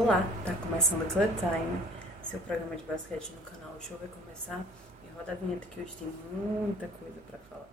Olá, tá começando o Club Time, seu programa de basquete no canal. O show vai começar e roda a vinheta que hoje tem muita coisa pra falar.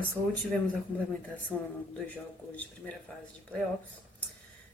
Passou, tivemos a complementação dos jogos de primeira fase de playoffs.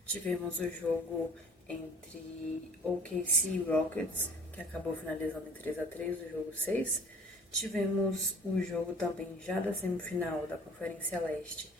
Tivemos o jogo entre OKC e Rockets, que acabou finalizando em 3 a 3 o jogo 6. Tivemos o jogo também já da semifinal da Conferência Leste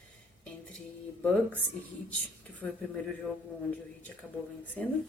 entre Bucks e Heat, que foi o primeiro jogo onde o Heat acabou vencendo.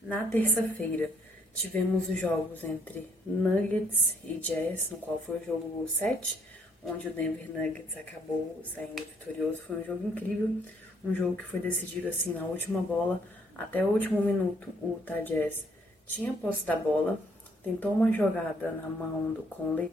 Na terça-feira, tivemos os jogos entre Nuggets e Jazz, no qual foi o jogo 7, onde o Denver Nuggets acabou saindo vitorioso. Foi um jogo incrível, um jogo que foi decidido assim na última bola, até o último minuto. O Utah Jazz tinha posse da bola, tentou uma jogada na mão do Conley,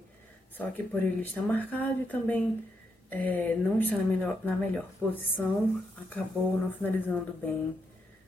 só que por ele estar marcado e também é, não estar na melhor, na melhor posição, acabou não finalizando bem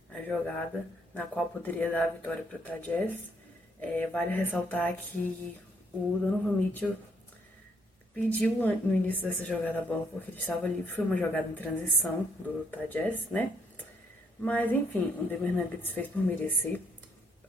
a jogada, na qual poderia dar a vitória para o Utah Jazz. É, vale ressaltar que o Donovan Mitchell pediu no início dessa jogada a bola porque ele estava livre. Foi uma jogada em transição do Jazz, né? Mas enfim, o Denver Nuggets fez por merecer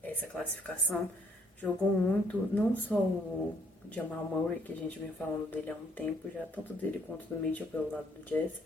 essa classificação. Jogou muito, não só o Jamal Murray, que a gente vem falando dele há um tempo já, tanto dele quanto do Mitchell pelo lado do Jazz,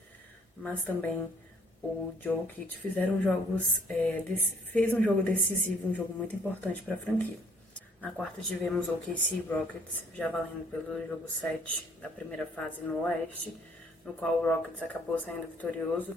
mas também o Jokic fizeram jogos, é, fez um jogo decisivo, um jogo muito importante para a franquia. Na quarta tivemos o OKC Rockets, já valendo pelo jogo 7 da primeira fase no Oeste, no qual o Rockets acabou saindo vitorioso.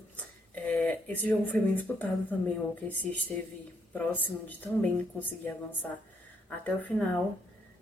É, esse jogo foi bem disputado também, o OKC esteve próximo de também conseguir avançar até o final.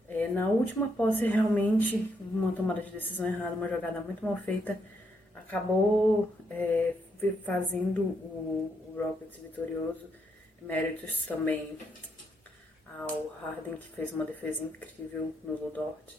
É, na última posse, realmente, uma tomada de decisão errada, uma jogada muito mal feita, acabou é, fazendo o, o Rockets vitorioso. Méritos também ao Harden, que fez uma defesa incrível no Ludort.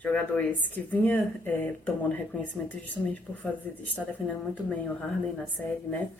Jogador esse que vinha é, tomando reconhecimento justamente por fazer, estar defendendo muito bem o Harden na série, né?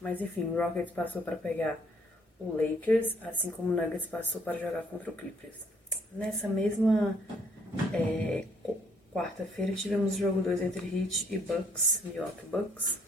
Mas enfim, o Rockets passou para pegar o Lakers, assim como o Nuggets passou para jogar contra o Clippers. Nessa mesma é, qu- quarta-feira tivemos o jogo 2 entre Heat e Bucks, York Bucks,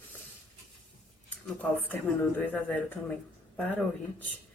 no qual terminou 2 a 0 também para o Heat.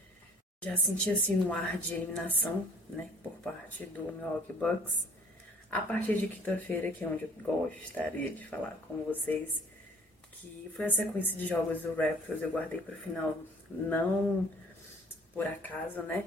Já senti assim um ar de eliminação, né, por parte do Milwaukee Bucks. A partir de quinta-feira, que é onde eu gostaria de falar com vocês, que foi a sequência de jogos do Raptors, eu guardei para o final, não por acaso, né?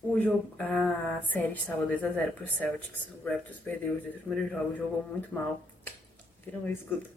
O jogo, a série estava 2 a 0 pro Celtics. O Raptors perdeu os dois primeiros jogos, jogou muito mal. Viram meu escudo?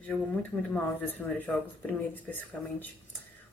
Jogou muito, muito mal os dois primeiros jogos, o primeiro especificamente.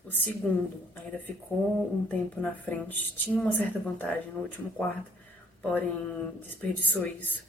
O segundo ainda ficou um tempo na frente, tinha uma certa vantagem no último quarto, porém desperdiçou isso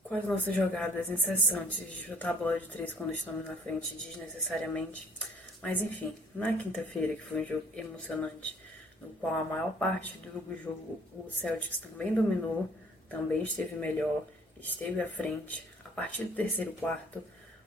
com as nossas jogadas incessantes de chutar a bola de três quando estamos na frente desnecessariamente. Mas enfim, na quinta-feira, que foi um jogo emocionante, no qual a maior parte do jogo o Celtics também dominou, também esteve melhor, esteve à frente. A partir do terceiro quarto,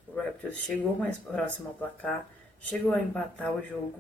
o Raptors chegou mais próximo ao placar, chegou a empatar o jogo,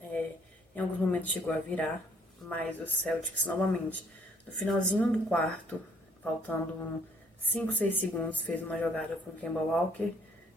é, em alguns momentos chegou a virar, mas o Celtics novamente, no finalzinho do quarto, faltando um 5, 6 segundos, fez uma jogada com Kemba Walker,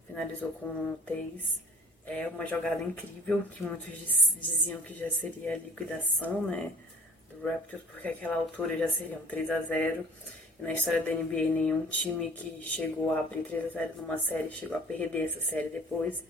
finalizou com o Tays. É uma jogada incrível, que muitos diz- diziam que já seria a liquidação, né, do Raptors, porque aquela altura já seria um 3 a 0 E na história da NBA, nenhum time que chegou a abrir 3 a 0 numa série chegou a perder essa série depois.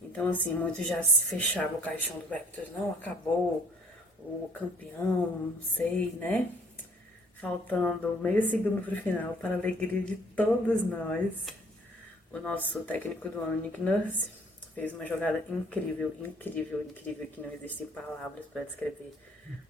Então, assim, muitos já se fechavam o caixão do Raptors. Não, acabou o campeão, não sei, né? Faltando meio segundo para o final, para a alegria de todos nós, o nosso técnico do ano, Nick Nurse, fez uma jogada incrível, incrível, incrível, que não existem palavras para descrever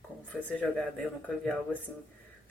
como foi essa jogada. Eu nunca vi algo assim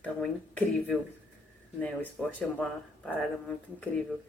tão incrível, né? O esporte é uma parada muito incrível.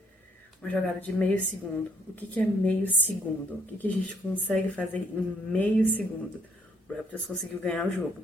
Uma jogada de meio segundo. O que, que é meio segundo? O que, que a gente consegue fazer em meio segundo? O Raptors conseguiu ganhar o jogo.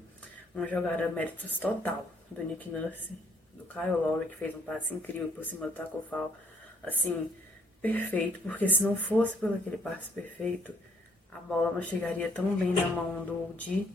Uma jogada méritos total do Nick Nurse, do Kyle Lowry, que fez um passe incrível por cima do Taco Fall. Assim, perfeito, porque se não fosse pelo aquele passe perfeito, a bola não chegaria tão bem na mão do OG,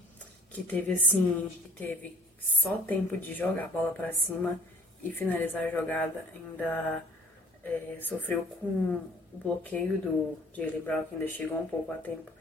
que teve assim, que teve só tempo de jogar a bola para cima e finalizar a jogada, ainda é, sofreu com o bloqueio do Jalen Brown, que ainda chegou um pouco a tempo.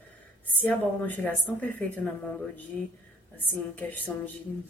Se a bola não chegasse tão perfeita na mão do OG, assim, em questão de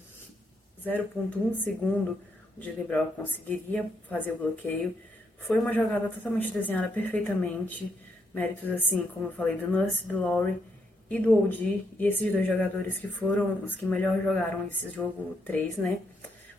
0.1 segundo, o Jalen Brown conseguiria fazer o bloqueio. Foi uma jogada totalmente desenhada perfeitamente. Méritos, assim, como eu falei, do Nurse, do Laurie e do OG. E esses dois jogadores que foram os que melhor jogaram esse jogo 3, né?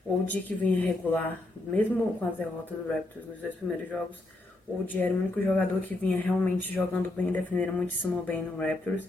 O OG que vinha regular, mesmo com as derrotas do Raptors nos dois primeiros jogos, o OG era o único jogador que vinha realmente jogando bem, defendendo muitíssimo bem no Raptors.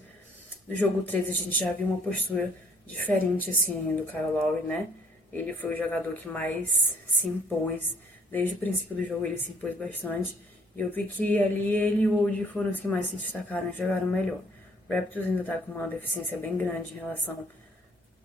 No jogo 3 a gente já viu uma postura diferente, assim, do Kyle Lowry, né? Ele foi o jogador que mais se impôs. Desde o princípio do jogo ele se impôs bastante. E eu vi que ali ele e o Wood foram os que mais se destacaram e jogaram melhor. O Raptors ainda tá com uma deficiência bem grande em relação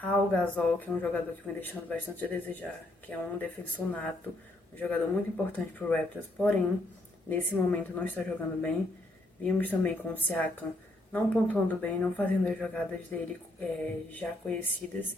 ao Gasol, que é um jogador que vem deixando bastante a desejar, que é um defensor nato, um jogador muito importante para o Raptors, porém, nesse momento não está jogando bem. Vimos também com o Siakam não pontuando bem, não fazendo as jogadas dele é, já conhecidas,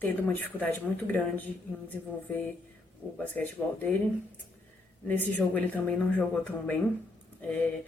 tendo uma dificuldade muito grande em desenvolver o basquetebol dele. Nesse jogo ele também não jogou tão bem. É,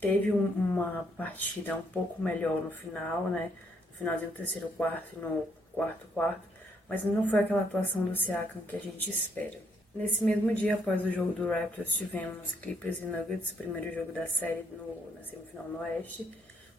teve um, uma partida um pouco melhor no final, né? Finalzinho do terceiro quarto no quarto quarto, mas não foi aquela atuação do Siakam que a gente espera. Nesse mesmo dia, após o jogo do Raptors, tivemos Clippers e Nuggets, primeiro jogo da série no, na semifinal no Oeste.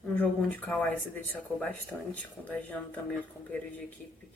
Um jogo onde o Kawhi se destacou bastante, contagiando também os companheiros de equipe,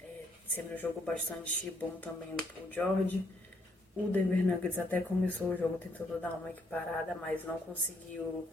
é, sendo um jogo bastante bom também do George. O Denver Nuggets até começou o jogo tentando dar uma equiparada, mas não conseguiu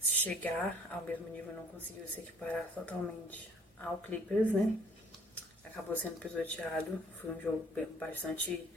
chegar ao mesmo nível, não conseguiu se equiparar totalmente ao Clippers, né? Acabou sendo pisoteado. Foi um jogo bastante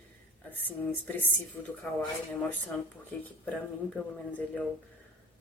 assim expressivo do Kawhi, né? Mostrando porque que para mim, pelo menos, ele é o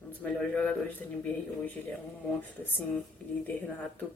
um dos melhores jogadores da NBA hoje. Ele é um monstro, assim, líder nato,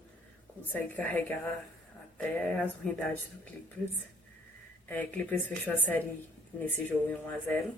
consegue carregar até as unidades do Clippers. É, Clippers fechou a série nesse jogo em 1x0.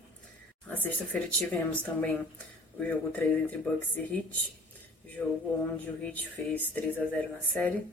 Na sexta-feira tivemos também o jogo 3 entre Bucks e Heat, jogo onde o Heat fez 3 a 0 na série.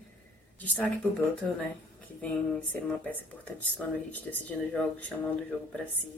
Destaque pro Butler, né, que vem sendo uma peça importantíssima no Heat, decidindo jogos, chamando o jogo para si.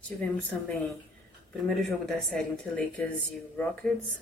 Tivemos também primeiro jogo da série entre Lakers e Rockets,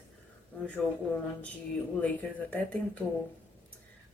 um jogo onde o Lakers até tentou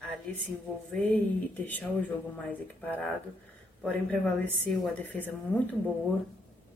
ali se envolver e deixar o jogo mais equiparado, porém prevaleceu a defesa muito boa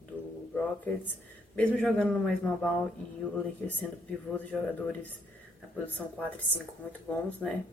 do Rockets, mesmo jogando no mais mal e o Lakers sendo pivô dos jogadores na posição 4 e 5 muito bons, né?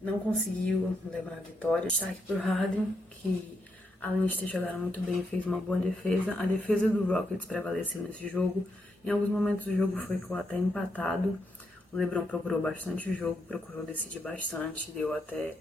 Não conseguiu levar a vitória. Destaque pro Harden, que Além de ter jogado muito bem fez uma boa defesa, a defesa do Rockets prevaleceu nesse jogo. Em alguns momentos o jogo foi até empatado. O LeBron procurou bastante o jogo, procurou decidir bastante, deu até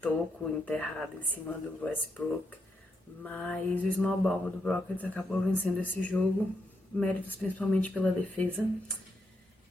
toco enterrado em cima do Westbrook. Mas o small ball do Rockets acabou vencendo esse jogo, méritos principalmente pela defesa.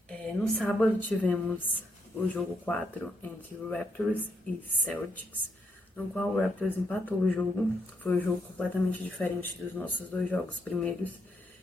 É, no sábado tivemos o jogo 4 entre Raptors e Celtics no qual o Raptors empatou o jogo. Foi um jogo completamente diferente dos nossos dois jogos primeiros,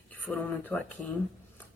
que foram muito aquém.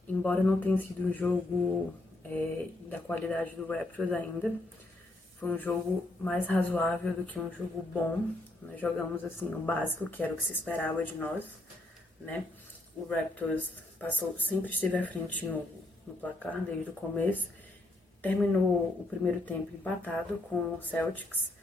Embora não tenha sido um jogo é, da qualidade do Raptors ainda, foi um jogo mais razoável do que um jogo bom. Nós jogamos assim o básico, que era o que se esperava de nós, né? O Raptors passou, sempre esteve à frente no, no placar desde o começo. Terminou o primeiro tempo empatado com o Celtics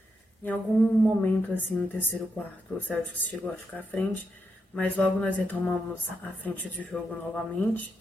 em algum momento, assim, no terceiro quarto, o Celtics chegou a ficar à frente, mas logo nós retomamos a frente do jogo novamente.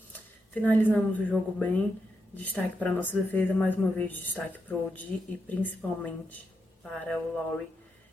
Finalizamos o jogo bem. Destaque para a nossa defesa, mais uma vez destaque para o OG e principalmente para o Lowry,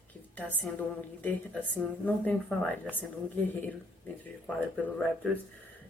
que está sendo um líder, assim, não tenho o que falar, ele está sendo um guerreiro dentro de quadra pelo Raptors.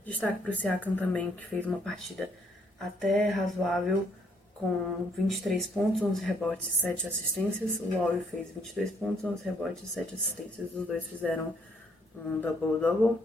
Destaque para o Siakam também, que fez uma partida até razoável, com 23 pontos, 11 rebotes e 7 assistências. O Lowry fez 22 pontos, 11 rebotes e 7 assistências. Os dois fizeram um double-double.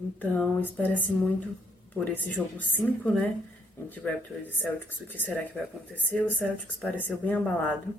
Então, espera-se muito por esse jogo 5, né? Entre Raptors e Celtics. O que será que vai acontecer? O Celtics pareceu bem abalado,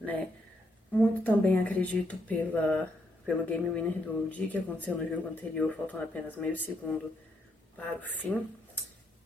né? Muito também acredito pela, pelo game winner do dia que aconteceu no jogo anterior, faltando apenas meio segundo para o fim.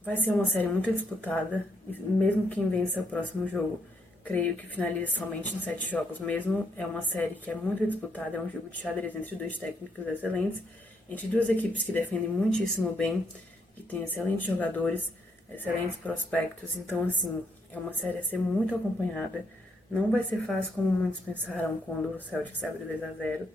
Vai ser uma série muito disputada, mesmo quem vença o próximo jogo, creio que finalize somente em sete jogos mesmo. É uma série que é muito disputada, é um jogo de xadrez entre dois técnicos excelentes, entre duas equipes que defendem muitíssimo bem, que têm excelentes jogadores, excelentes prospectos. Então, assim, é uma série a ser muito acompanhada. Não vai ser fácil como muitos pensaram quando o Celtics abriu 2 a 0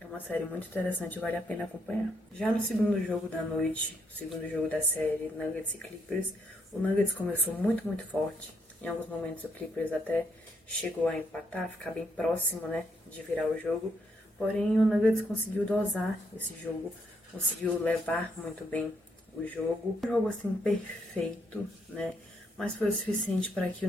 é uma série muito interessante, vale a pena acompanhar. Já no segundo jogo da noite, o segundo jogo da série, Nuggets e Clippers, o Nuggets começou muito, muito forte. Em alguns momentos o Clippers até chegou a empatar, ficar bem próximo, né, de virar o jogo. Porém, o Nuggets conseguiu dosar esse jogo, conseguiu levar muito bem o jogo. Um jogo assim perfeito, né? Mas foi o suficiente para que o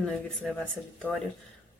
Nuggets levasse a vitória.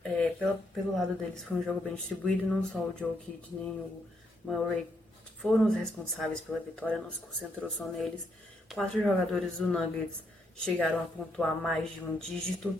É, pelo, lado deles foi um jogo bem distribuído, não só o Joe Kidd nem o Murray foram os responsáveis pela vitória, não se concentrou só neles. Quatro jogadores do Nuggets chegaram a pontuar mais de um dígito.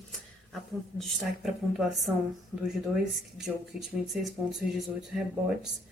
Destaque para a pontuação dos dois, Joe Kidd 26 pontos e 18 rebotes,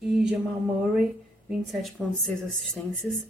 e Jamal Murray 27.6 assistências.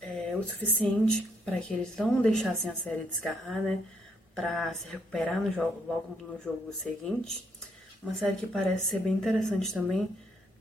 É o suficiente para que eles não deixassem a série desgarrar, né? Para se recuperar no jogo, logo no jogo seguinte. Uma série que parece ser bem interessante também,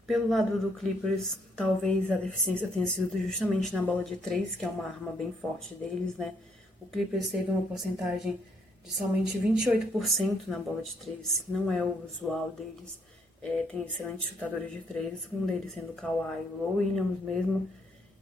pelo lado do Clippers, talvez a deficiência tenha sido justamente na bola de três, que é uma arma bem forte deles, né? O Clippers teve uma porcentagem de somente 28% na bola de três, não é o usual deles. É, tem excelentes chutadores de três, um deles sendo o Kawhi ou Williams mesmo.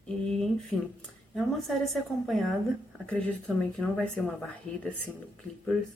E, enfim, é uma série a ser acompanhada. Acredito também que não vai ser uma varrida assim do Clippers.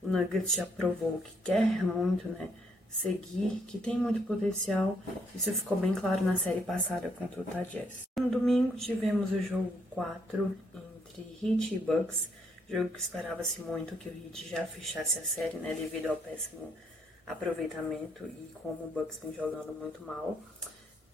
O Nuggets já provou que quer muito, né? Seguir, que tem muito potencial. Isso ficou bem claro na série passada contra o Jazz. No domingo tivemos o jogo 4 entre Heat e Bucks, jogo que esperava-se muito que o Heat já fechasse a série, né, devido ao péssimo aproveitamento e como o Bucks vem jogando muito mal.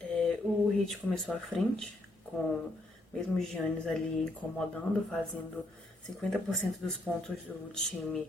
É, o Heat começou à frente, com mesmo o Giannis ali incomodando, fazendo 50% dos pontos do time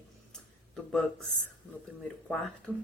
do Bucks no primeiro quarto.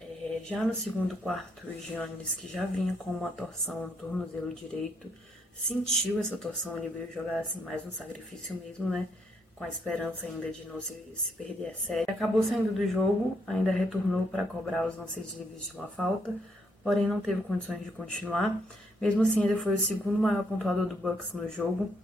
É, já no segundo quarto, o Giannis, que já vinha com uma torção no tornozelo direito, sentiu essa torção, ele veio jogar assim mais um sacrifício mesmo, né? Com a esperança ainda de não se, se perder a série. Acabou saindo do jogo, ainda retornou para cobrar os lances livres de uma falta, porém não teve condições de continuar. Mesmo assim, ele foi o segundo maior pontuador do Bucks no jogo.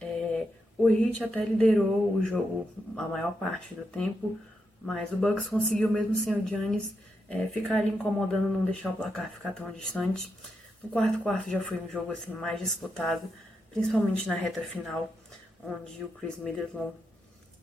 É, o Heat até liderou o jogo a maior parte do tempo, mas o Bucks conseguiu mesmo sem o Giannis é, ficar ali incomodando, não deixar o placar ficar tão distante. No quarto quarto já foi um jogo assim mais disputado, principalmente na reta final, onde o Chris Middleton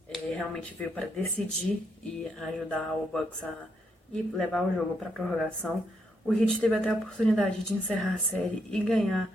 é, realmente veio para decidir e ajudar o Bucks a ir levar o jogo para prorrogação. O Heat teve até a oportunidade de encerrar a série e ganhar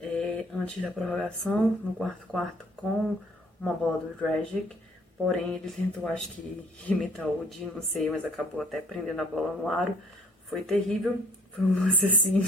é, antes da prorrogação, no quarto quarto, com uma bola do Dragic. Porém, ele tentou, acho que, imitar o Odin, não sei, mas acabou até prendendo a bola no aro. Foi terrível, foi um lance assim,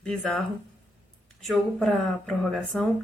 bizarro. Jogo para prorrogação,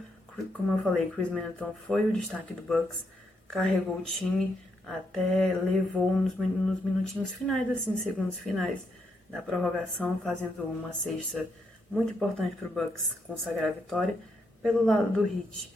como eu falei, Chris Middleton foi o destaque do Bucks, carregou o time, até levou nos, nos minutinhos finais, assim, segundos finais da prorrogação, fazendo uma cesta muito importante para o Bucks consagrar a vitória. Pelo lado do Heat,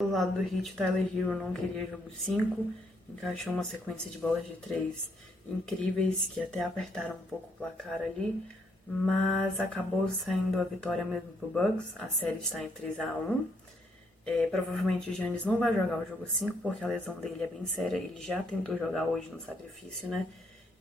do lado do Heat, Tyler Hero não queria jogo 5, encaixou uma sequência de bolas de 3 incríveis que até apertaram um pouco o placar ali, mas acabou saindo a vitória mesmo pro Bucks. A série está em 3 a 1 é, provavelmente o Giannis não vai jogar o jogo 5 porque a lesão dele é bem séria. Ele já tentou jogar hoje no sacrifício, né?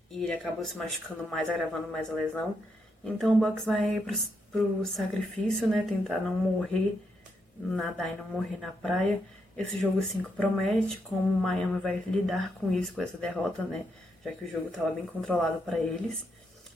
E ele acabou se machucando mais, agravando mais a lesão. Então o Bucks vai pro, pro sacrifício, né? Tentar não morrer nadar e não morrer na praia. Esse jogo 5 promete como o Miami vai lidar com isso, com essa derrota, né? Já que o jogo estava bem controlado para eles,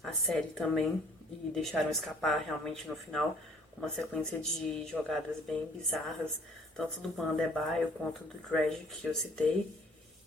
a série também, e deixaram escapar realmente no final uma sequência de jogadas bem bizarras, tanto do Bandebaio quanto do Dredge que eu citei.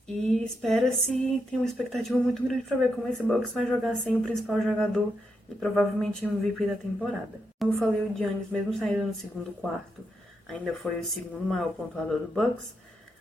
E espera-se, tem uma expectativa muito grande para ver como esse Bucks vai jogar sem o principal jogador e provavelmente MVP da temporada. Como eu falei, o Giannis, mesmo saindo no segundo quarto, ainda foi o segundo maior pontuador do Bucks.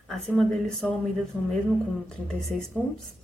Acima dele só o Middleton mesmo com 36 pontos.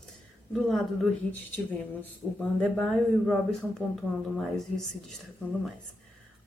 Do lado do Heat tivemos o Bandebaio e o Robinson pontuando mais e se destacando mais.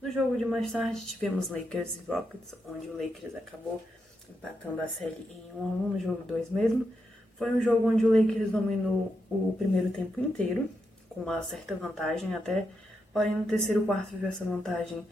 No jogo de mais tarde tivemos Lakers e Rockets, onde o Lakers acabou empatando a série em 1 a 1 no jogo 2 mesmo. Foi um jogo onde o Lakers dominou o primeiro tempo inteiro, com uma certa vantagem até, porém no terceiro quarto viu essa vantagem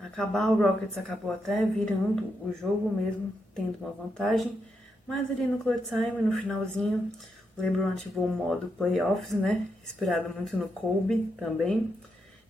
acabar, o Rockets acabou até virando o jogo mesmo, tendo uma vantagem, mas ali no clutch time, no finalzinho, o LeBron ativou o modo playoffs, né, inspirado muito no Kobe também,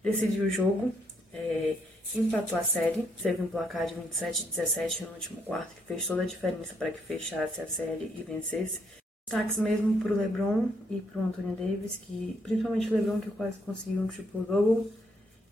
decidiu o jogo, é, empatou a série, teve um placar de 27 17 no último quarto, que fez toda a diferença para que fechasse a série e vencesse. Destaques mesmo para o LeBron e para o Anthony Davis, que principalmente o LeBron que quase conseguiu um triple-double.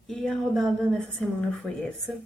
E a rodada nessa semana foi essa.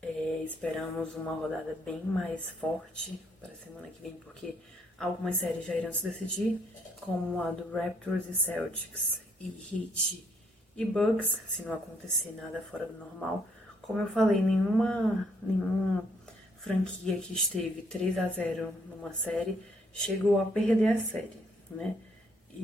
É, esperamos uma rodada bem mais forte para a semana que vem, porque algumas séries já irão se decidir, como a do Raptors e Celtics e Heat e Bucks, se não acontecer nada fora do normal. Como eu falei, nenhuma, nenhuma franquia que esteve 3 a 0 numa série chegou a perder a série, né?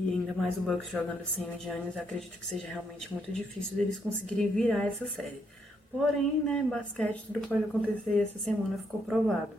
E ainda mais o Bucks jogando sem o Giannis, acredito que seja realmente muito difícil deles conseguirem virar essa série. Porém, né, basquete, tudo pode acontecer e essa semana ficou provado.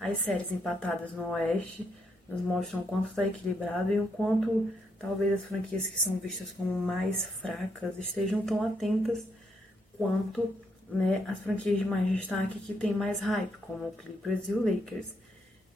As séries empatadas no Oeste nos mostram o quanto está equilibrado e o quanto talvez as franquias que são vistas como mais fracas estejam tão atentas quanto né, as franquias de mais destaque que têm mais hype, como o Clippers e o Lakers.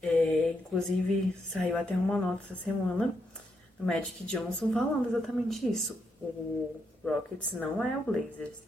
É, inclusive, saiu até uma nota essa semana do Magic Johnson falando exatamente isso. O Rockets não é o Blazers.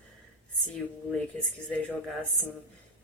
Se o Lakers quiser jogar assim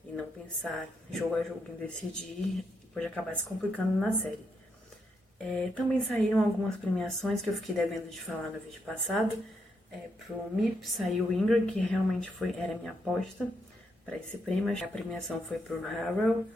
e não pensar jogo a jogo em decidir, pode acabar se complicando na série. É, também saíram algumas premiações que eu fiquei devendo de falar no vídeo passado. É, pro MIP saiu o Ingram, que realmente foi, era minha aposta para esse prêmio. A premiação foi pro Harrell,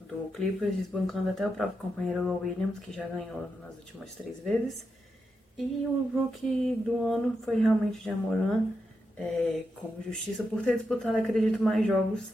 do Clippers, desbancando até o próprio companheiro Low Williams, que já ganhou nas últimas três vezes. E o rookie do ano foi realmente o Jamoran, é, como justiça, por ter disputado, acredito, mais jogos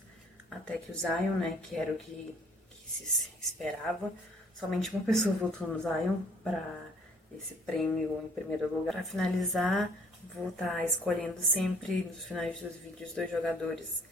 até que o Zion, né, que era o que, que se esperava. Somente uma pessoa votou no Zion para esse prêmio em primeiro lugar. Para finalizar, vou estar tá escolhendo sempre nos finais dos vídeos dois jogadores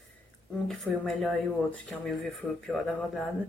um que foi o melhor e o outro que, ao meu ver, foi o pior da rodada.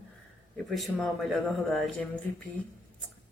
Eu vou chamar o melhor da rodada de MVP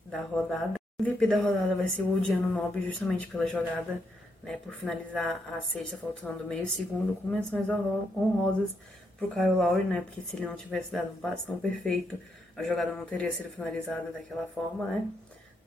da rodada. MVP da rodada vai ser o Odiano Nobre, justamente pela jogada, né, por finalizar a sexta, faltando meio segundo, com menções honrosas pro Kyle Lowry, né, porque se ele não tivesse dado um passe tão perfeito, a jogada não teria sido finalizada daquela forma, né,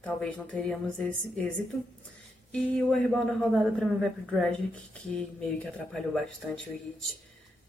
talvez não teríamos esse êxito. E o airball da rodada para mim vai pro Dragic, que meio que atrapalhou bastante o hit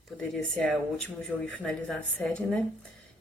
poderia ser o último jogo e finalizar a série, né?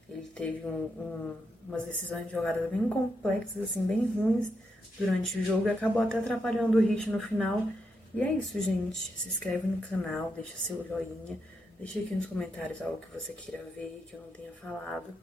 Ele teve um, um, umas decisões de jogadas bem complexas, assim, bem ruins durante o jogo e acabou até atrapalhando o hit no final. E é isso, gente. Se inscreve no canal, deixa seu joinha, deixa aqui nos comentários algo que você queira ver que eu não tenha falado.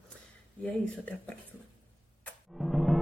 E é isso, até a próxima.